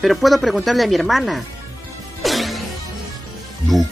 Pero puedo preguntarle a mi hermana. No.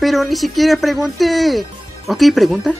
Pero ni siquiera pregunté. Ok, pregunta.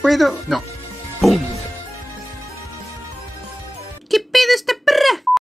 ¿Puedo? No. ¡Pum!